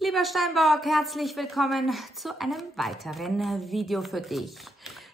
Lieber Steinbock, herzlich willkommen zu einem weiteren Video für dich.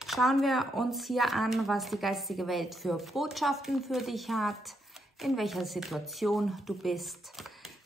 Schauen wir uns hier an, was die geistige Welt für Botschaften für dich hat, in welcher Situation du bist,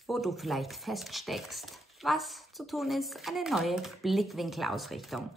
wo du vielleicht feststeckst, was zu tun ist, eine neue Blickwinkel-Ausrichtung.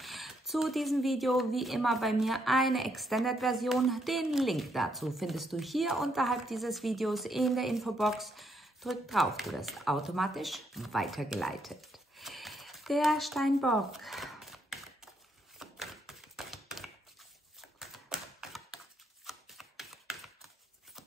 Zu diesem Video wie immer bei mir eine Extended-Version. Den Link dazu findest du hier unterhalb dieses Videos in der Infobox. Drück drauf, du wirst automatisch weitergeleitet. Der Steinbock.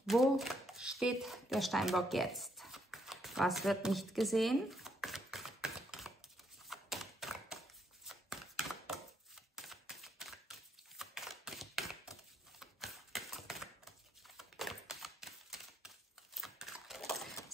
Wo steht der Steinbock jetzt? Was wird nicht gesehen?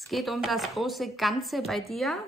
Es geht um das große Ganze bei dir.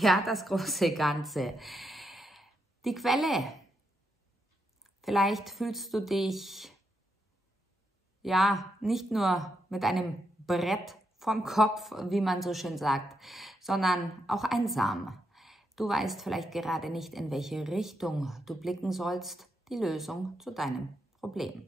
Ja, das große Ganze. Die Quelle. Vielleicht fühlst du dich ja nicht nur mit einem Brett vom Kopf, wie man so schön sagt, sondern auch einsam. Du weißt vielleicht gerade nicht, in welche Richtung du blicken sollst, die Lösung zu deinem Problem.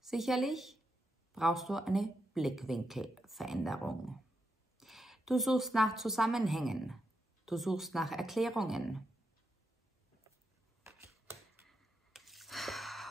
Sicherlich brauchst du eine Blickwinkelveränderung. Du suchst nach Zusammenhängen. Du suchst nach Erklärungen.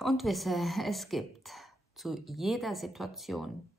Und wisse, es gibt zu jeder Situation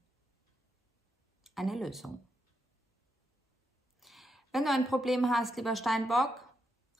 eine Lösung. Wenn du ein Problem hast, lieber Steinbock,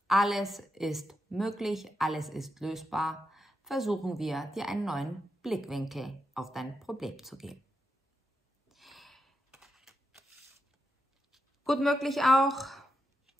alles ist möglich, alles ist lösbar, versuchen wir, dir einen neuen Blickwinkel auf dein Problem zu geben. Gut möglich auch,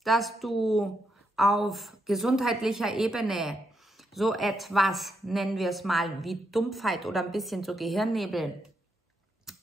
dass du auf gesundheitlicher Ebene so etwas, nennen wir es mal, wie Dumpfheit oder ein bisschen so Gehirnnebel,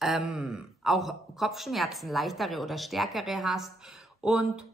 ähm, auch Kopfschmerzen, leichtere oder stärkere hast und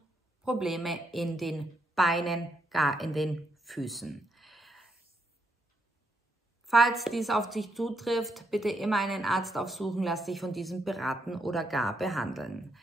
Probleme in den Beinen, gar in den Füßen. Falls dies auf dich zutrifft, bitte immer einen Arzt aufsuchen, lass dich von diesem beraten oder gar behandeln.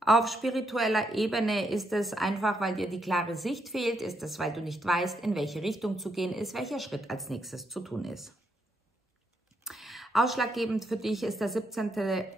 Auf spiritueller Ebene ist es einfach, weil dir die klare Sicht fehlt, ist es, weil du nicht weißt, in welche Richtung zu gehen ist, welcher Schritt als nächstes zu tun ist. Ausschlaggebend für dich ist der 17.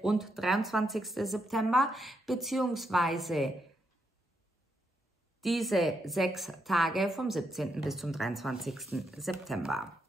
und 23. September, beziehungsweise diese sechs Tage vom 17. bis zum 23. September.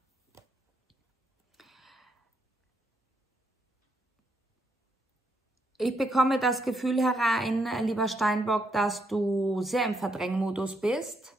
Ich bekomme das Gefühl herein, lieber Steinbock, dass du sehr im Verdrängmodus bist.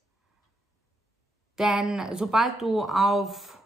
Denn sobald du auf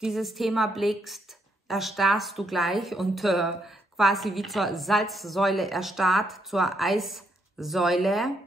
dieses Thema blickst, erstarrst du gleich und äh, quasi wie zur Salzsäule erstarrt, zur Eissäule.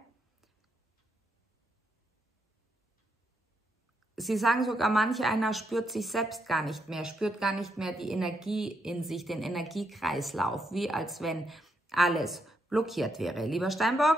Sie sagen sogar, manch einer spürt sich selbst gar nicht mehr, spürt gar nicht mehr die Energie in sich, den Energiekreislauf, wie als wenn alles blockiert wäre. Lieber Steinbock,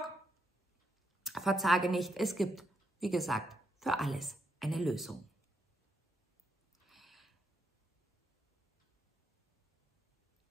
verzage nicht, es gibt, wie gesagt, für alles eine Lösung.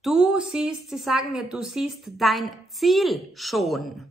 Du siehst, sie sagen mir, du siehst dein Ziel schon.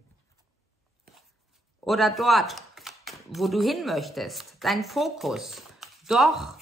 Oder dort, wo du hin möchtest, dein Fokus. Doch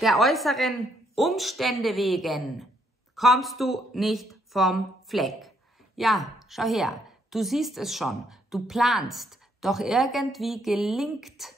der äußeren Umstände wegen kommst du nicht vom Fleck. Ja, schau her, du siehst es schon, du planst, doch irgendwie gelingt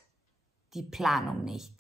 die Planung nicht.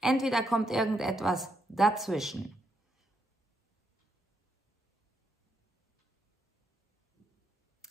Entweder kommt irgendetwas dazwischen.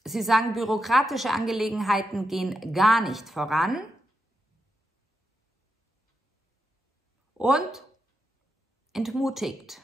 Sie sagen, bürokratische Angelegenheiten gehen gar nicht voran. Und entmutigt.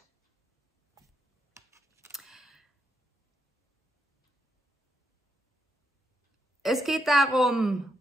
Es geht darum,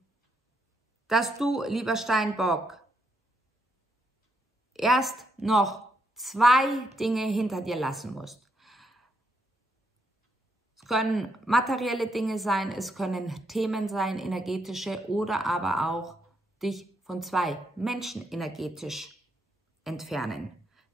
dass du, lieber Steinbock, erst noch zwei Dinge hinter dir lassen musst können materielle Dinge sein, es können Themen sein, energetische oder aber auch dich von zwei Menschen energetisch entfernen,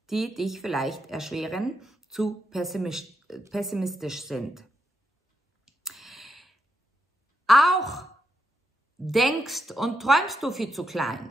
die dich vielleicht erschweren, zu pessimistisch sind. Auch denkst und träumst du viel zu klein.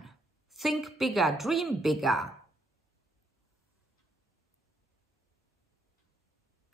Think bigger, dream bigger.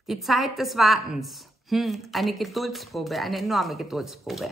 Die Zeit des Wartens. Hm, eine Geduldsprobe, eine enorme Geduldsprobe.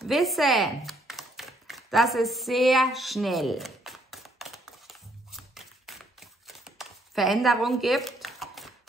Wisse, dass es sehr schnell Veränderung gibt.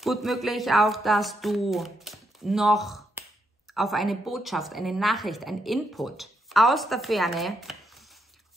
Gut möglich auch, dass du noch auf eine Botschaft, eine Nachricht, ein Input aus der Ferne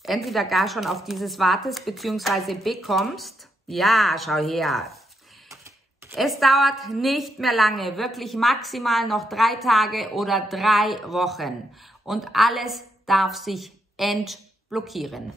entweder gar schon auf dieses wartest bzw. bekommst. Ja, schau her. Es dauert nicht mehr lange, wirklich maximal noch drei Tage oder drei Wochen. Und alles darf sich entblockieren.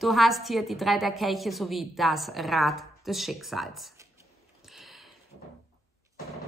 Du hast hier die drei der Kelche sowie das Rad des Schicksals.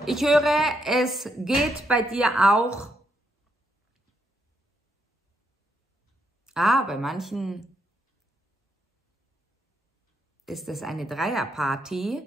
Ich höre, es geht bei dir auch. Ah, bei manchen ist es eine Dreierparty.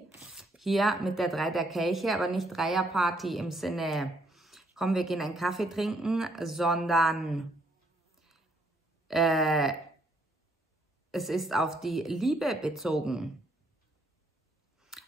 Hier mit der Drei der Kelche, aber nicht Dreierparty im Sinne, komm, wir gehen einen Kaffee trinken, sondern äh, es ist auf die Liebe bezogen,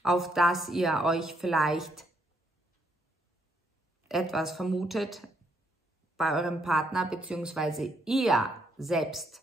auf das ihr euch vielleicht etwas vermutet bei eurem Partner, beziehungsweise ihr selbst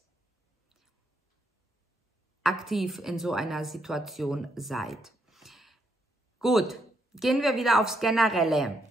aktiv in so einer Situation seid. Gut, gehen wir wieder aufs Generelle.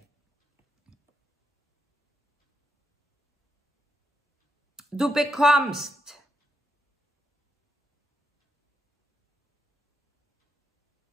Du bekommst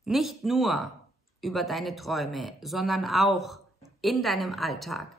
nicht nur über deine Träume, sondern auch in deinem Alltag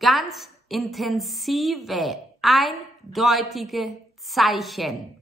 ganz intensive, eindeutige Zeichen.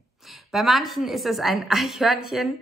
Bei manchen ist es ein Eichhörnchen,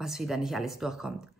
was wieder nicht alles durchkommt.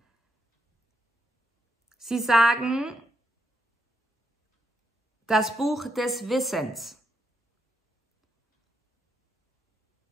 Sie sagen, das Buch des Wissens.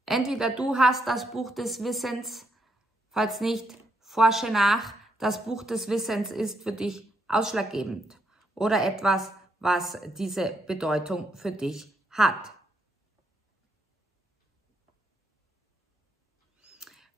Entweder du hast das Buch des Wissens, falls nicht, forsche nach. Das Buch des Wissens ist für dich ausschlaggebend oder etwas, was diese Bedeutung für dich hat.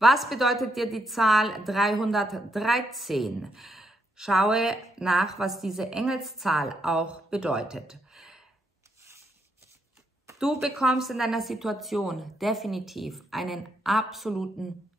Was bedeutet dir die Zahl 313? Schaue nach, was diese Engelszahl auch bedeutet. Du bekommst in deiner Situation definitiv einen absoluten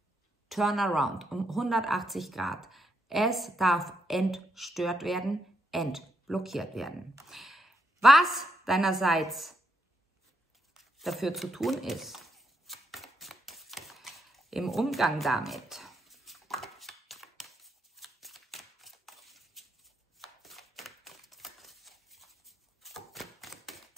Turnaround um 180 Grad. Es darf entstört werden, entblockiert werden. Was deinerseits dafür zu tun ist, im Umgang damit.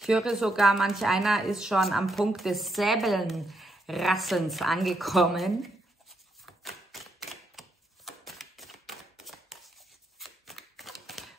Ich höre sogar, manch einer ist schon am Punkt des Säbelnrasselns angekommen.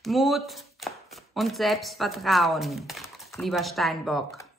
Mut und Selbstvertrauen, lieber Steinbock.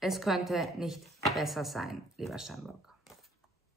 Es könnte nicht besser sein, lieber Steinbock.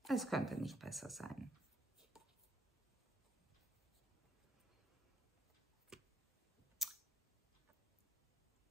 Es könnte nicht besser sein.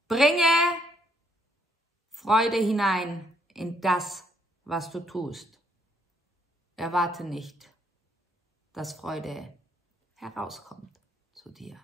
Bringe Freude hinein in das, was du tust. Erwarte nicht, dass Freude herauskommt zu dir.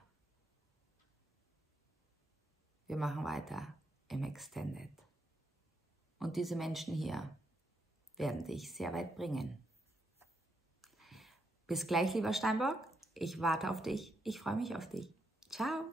Wir machen weiter im Extended. Und diese Menschen hier werden dich sehr weit bringen. Bis gleich, lieber Steinbock. Ich warte auf dich. Ich freue mich auf dich. Ciao.